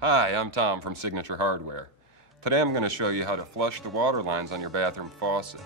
Hi, I'm Tom from Signature Hardware. Today I'm going to show you how to flush the water lines on your bathroom faucet.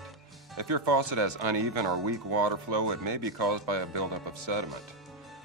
If your faucet has uneven or weak water flow, it may be caused by a buildup of sediment.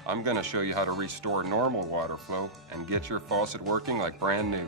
I'm going to show you how to restore normal water flow and get your faucet working like brand new.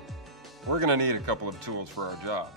We're going to need a couple of tools for our job.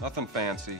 Nothing fancy,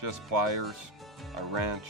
just pliers, a wrench,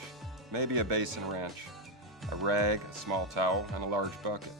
maybe a basin wrench, a rag, a small towel, and a large bucket.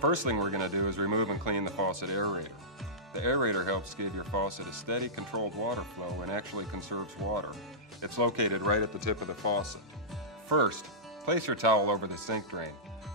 First thing we're going to do is remove and clean the faucet aerator. The aerator helps give your faucet a steady, controlled water flow and actually conserves water. It's located right at the tip of the faucet. First, place your towel over the sink drain.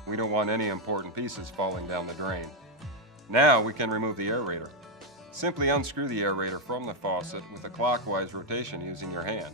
We don't want any important pieces falling down the drain. Now we can remove the aerator. Simply unscrew the aerator from the faucet with a clockwise rotation using your hand.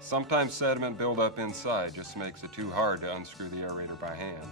Sometimes sediment buildup inside just makes it too hard to unscrew the aerator by hand.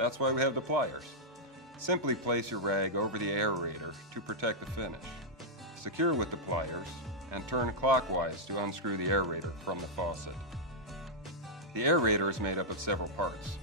That's why we have the pliers. Simply place your rag over the aerator to protect the finish. Secure with the pliers and turn clockwise to unscrew the aerator from the faucet. The aerator is made up of several parts.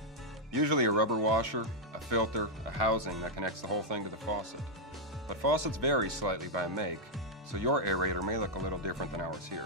Usually a rubber washer, a filter, a housing that connects the whole thing to the faucet. But faucets vary slightly by make, so your aerator may look a little different than ours here.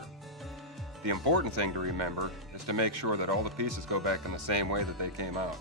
The important thing to remember is to make sure that all the pieces go back in the same way that they came out.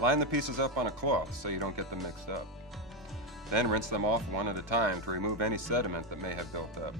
Line the pieces up on a cloth so you don't get them mixed up. Then rinse them off one at a time to remove any sediment that may have built up.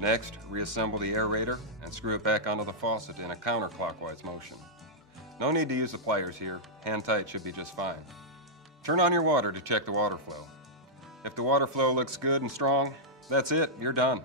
Next, reassemble the aerator and screw it back onto the faucet in a counterclockwise motion. No need to use the pliers here, hand tight should be just fine. Turn on your water to check the water flow. If the water flow looks good and strong, that's it, you're done.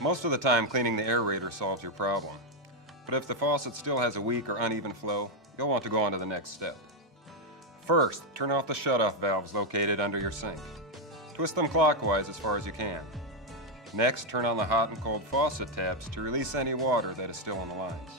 Most of the time cleaning the aerator solves your problem. But if the faucet still has a weak or uneven flow, you'll want to go on to the next step. First, turn off the shutoff valves located under your sink. Twist them clockwise as far as you can. Next, turn on the hot and cold faucet taps to release any water that is still on the lines.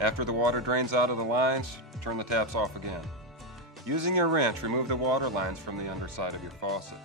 After the water drains out of the lines, turn the taps off again. Using your wrench, remove the water lines from the underside of your faucet.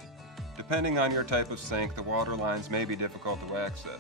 Depending on your type of sink, the water lines may be difficult to access.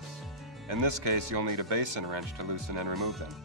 In this case, you'll need a basin wrench to loosen and remove them.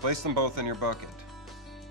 Place them both in your bucket.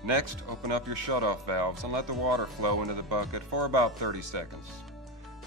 Next, open up your shutoff valves and let the water flow into the bucket for about 30 seconds.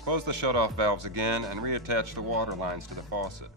Close the shutoff valves again and reattach the water lines to the faucet.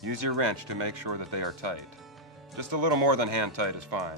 Use your wrench to make sure that they are tight. Just a little more than hand tight is fine.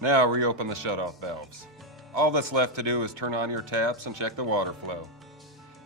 Now reopen the shutoff valves. All that's left to do is turn on your taps and check the water flow.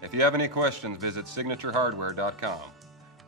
If you have any questions, visit signaturehardware.com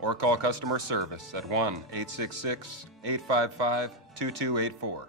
or call customer service at 1 866 855 2284.